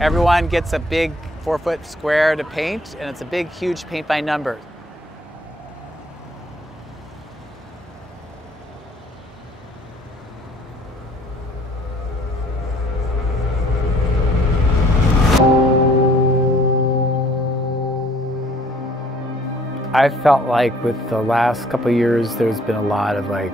Everyone gets a big four foot square to paint and it's a big huge paint by number. I felt like with the last couple years, there's been a lot of like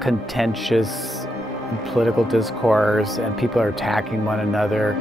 contentious political discourse and people are attacking one another.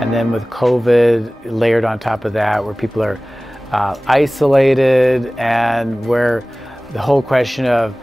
And then with COVID layered on top of that, where people are uh, isolated and where the whole question of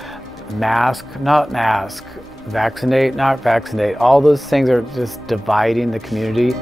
mask, not mask, vaccinate, not vaccinate, all those things are just dividing the community.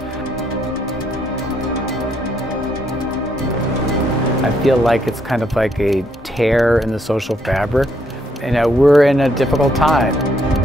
I feel like it's kind of like a tear in the social fabric. You know, we're in a difficult time.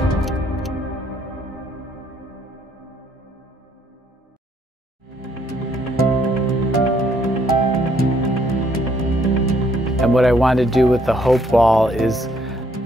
And what I want to do with the Hope Wall is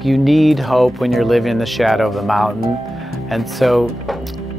you need hope when you're living in the shadow of the mountain. And so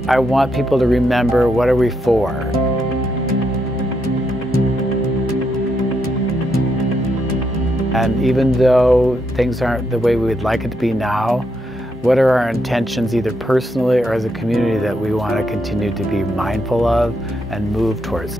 I want people to remember what are we for? And even though things aren't the way we would like it to be now, what are our intentions either personally or as a community that we want to continue to be mindful of and move towards?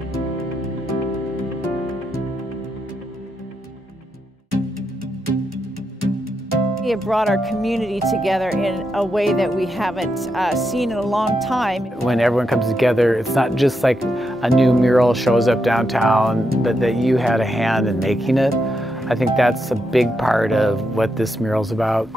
Have brought our community together in a way that we haven't uh, seen in a long time. When everyone comes together, it's not just like a new mural shows up downtown, but that you had a hand in making it. I think that's a big part of what this mural's about.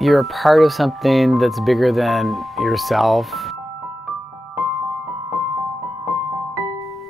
You're a part of something that's bigger than yourself.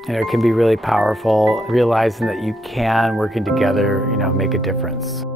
And it can be really powerful, realizing that you can, working together, you know, make a difference.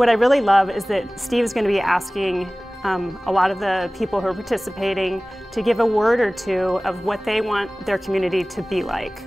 What I really love is that Steve is going to be asking um, a lot of the people who are participating to give a word or two of what they want their community to be like.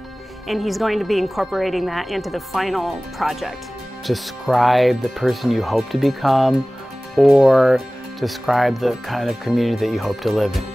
And he's going to be incorporating that into the final project. Describe the person you hope to become or describe the kind of community that you hope to live in.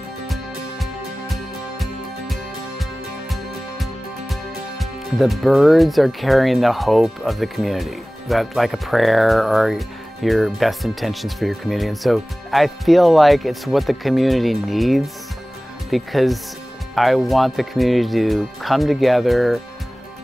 The birds are carrying the hope of the community that like a prayer or your best intentions for your community. And so I feel like it's what the community needs because I want the community to come together,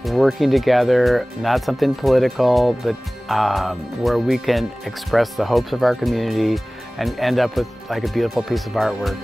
working together, not something political, but um, where we can express the hopes of our community and end up with like a beautiful piece of artwork.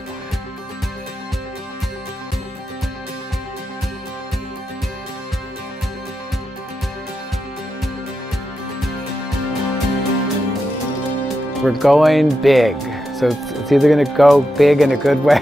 We're going big. So it's either going to go big in a good way.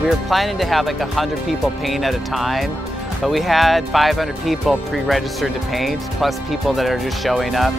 we were planning to have like 100 people paint at a time, but we had 500 people pre-registered to paint, plus people that are just showing up.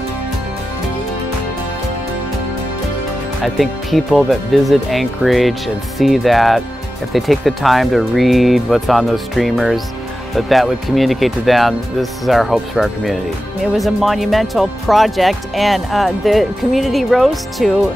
I think people that visit Anchorage and see that, if they take the time to read what's on those streamers, that that would communicate to them, this is our hopes for our community. It was a monumental project and uh, the community rose to,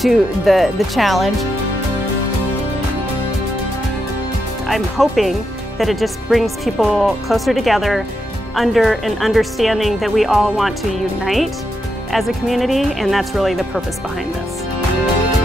to the, the challenge. I'm hoping that it just brings people closer together under an understanding that we all want to unite as a community and that's really the purpose behind this.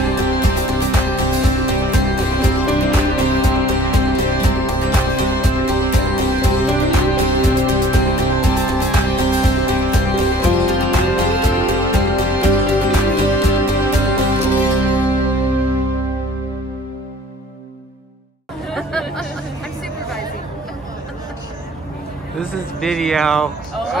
This is video. Oh. So,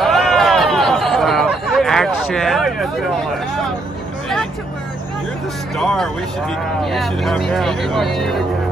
action. Back to work. You're the star. We should be. we should have you.